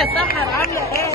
يا سحر عاملة إيه؟